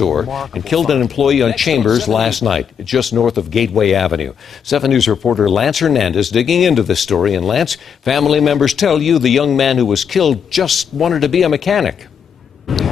and killed an employee on Chambers last night, just north of Gateway Avenue. 7 News reporter Lance Hernandez digging into this story. And Lance, family members tell you the young man who was killed just wanted to be a mechanic.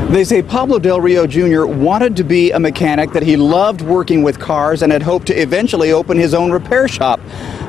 They say Pablo Del Rio Jr. wanted to be a mechanic, that he loved working with cars and had hoped to eventually open his own repair shop.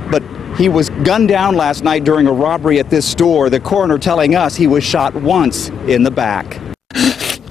But he was gunned down last night during a robbery at this store. The coroner telling us he was shot once in the back.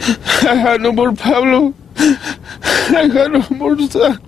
I had no more Pablo. I had no more son.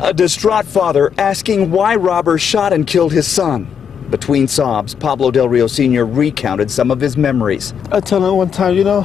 A distraught father asking why robbers shot and killed his son. Between sobs, Pablo Del Rio Sr. recounted some of his memories. I told him one time, you know,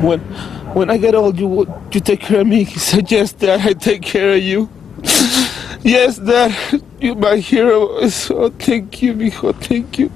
when when I get old, you you take care of me. He said, yes, Dad, I take care of you. yes, Dad, you're my hero. So oh, thank you, mijo, thank you.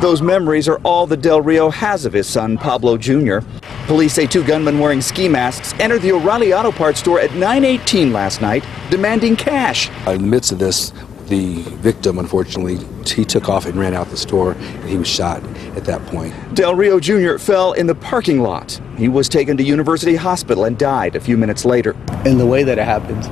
Those memories are all that Del Rio has of his son, Pablo Jr. Police say two gunmen wearing ski masks entered the O'Reilly Auto Parts store at 918 last night, demanding cash. In the midst of this, the victim, unfortunately, he took off and ran out the store, and he was shot at that point. Del Rio Jr. fell in the parking lot. He was taken to University Hospital and died a few minutes later. In the way that it happened,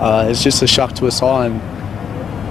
uh, it's just a shock to us all, and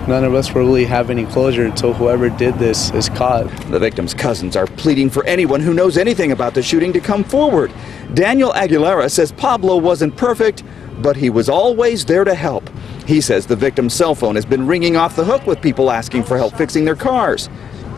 none of us will really have any closure until whoever did this is caught. The victim's cousins are pleading for anyone who knows anything about the shooting to come forward. Daniel Aguilera says Pablo wasn't perfect, but he was always there to help. He says the victim's cell phone has been ringing off the hook with people asking for help fixing their cars.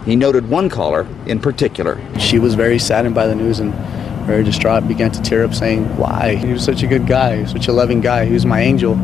He noted one caller in particular. She was very saddened by the news and very distraught, began to tear up saying, why? He was such a good guy, such a loving guy. He was my angel.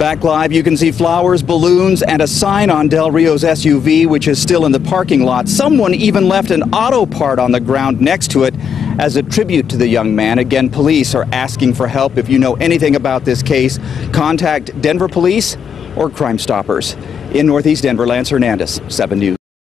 Back live, you can see flowers, balloons, and a sign on Del Rio's SUV, which is still in the parking lot. Someone even left an auto part on the ground next to it as a tribute to the young man. Again, police are asking for help. If you know anything about this case, contact Denver Police or Crime Stoppers. In Northeast Denver, Lance Hernandez, 7 News.